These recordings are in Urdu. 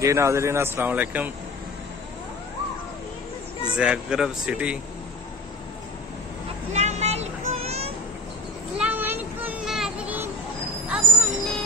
جی ناظرین السلام علیکم۔ زیگرب سٹی السلام علیکم۔ السلام علیکم ناظرین۔ اب ہم نے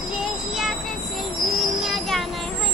کریشیا سے سلوینیا جانا ہے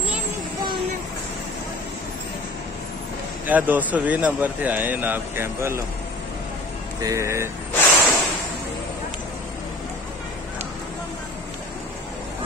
یہ دو سو بھی نمبر تھے آئے ہیں ناب کیمپل۔ تے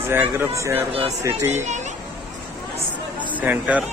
ਜ਼ੈਗਰਬ ਸ਼ਹਿਰ ਦਾ ਸਿਟੀ ਸੈਂਟਰ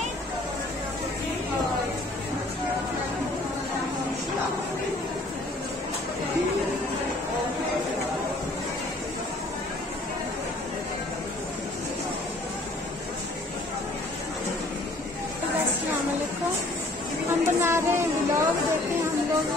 السلام علیکم ہم بنا رہے ہیں بلاگ دیکھیں ہم لوگ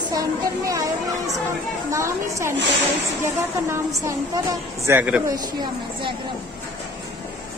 سینٹر میں آئے ہوئے ہیں اس کا نام ہی سینٹر ہے اس جگہ کا نام سینٹر ہے زیگرب۔ کروشیا میں زیگرب۔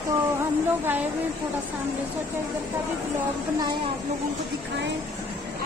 تو ہم لوگ آئے ہوئے ہیں تھوڑا سا ہم نے سوچا ادھر کا بھی بلاگ بنائے آپ لوگوں کو دکھائیں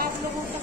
آپ لوگوں کا